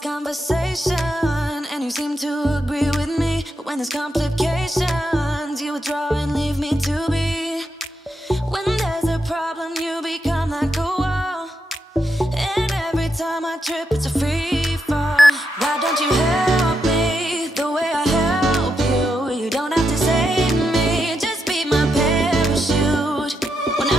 the conversation And you seem to agree with me. But when there's complications You withdraw and leave me to be. When there's a problem you become like a wall. And every time I trip it's a free